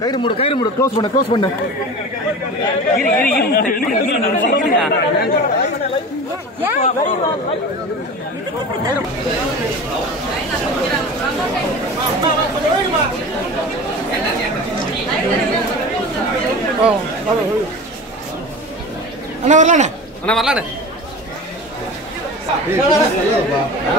கயிறு மூடு கயிறு மூடு. க்ளோஸ் பண்ணு க்ளோஸ் பண்ணு. அண்ணா வரலாண்ணா. அண்ணா வரலாண்ணே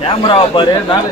கேமராவை பாரு மேலே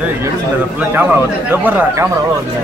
ஏய், எடுக்கல ஃபுல்லாக கேமரா வருது கேமரா எவ்வளோ வருது?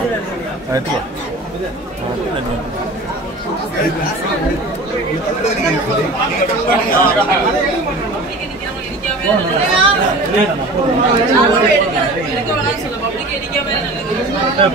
எடுத்துக்கோ.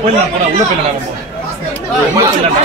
போயிடலாம் போடா உள்ள போயிடலாம் உள்ள போயிடலாம்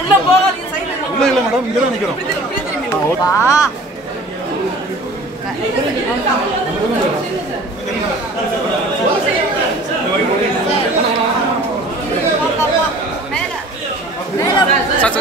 உள்ள போகாதீங்க மேடம் இங்கே தான் வா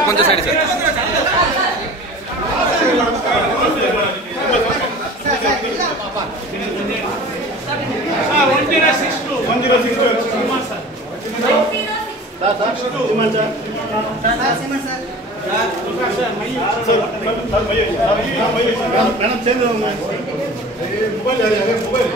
சார் கொஞ்சம் சைடு சார் மேடம் சேர்ந்து மொபைல் மொபைல்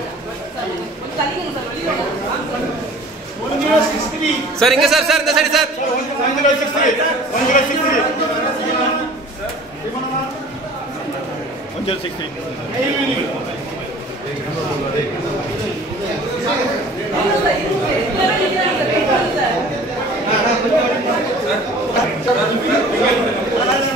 சார் இங்க சார் சார் இந்த side sir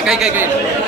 Okay, okay, okay.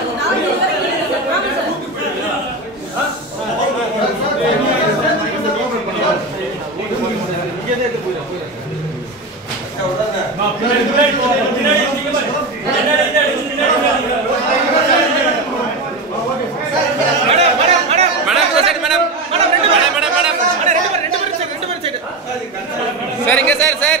இங்க sir sir.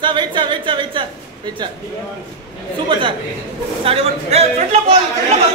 Sir wait sir wait sir wait sir wait sir super sir sir இவன் ஏய் ஃப்ரண்ட்ல போ ஃப்ரண்ட்ல போ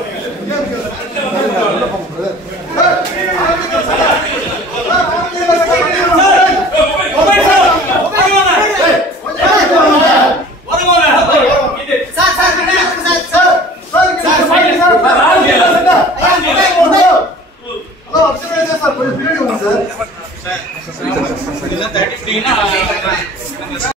சார்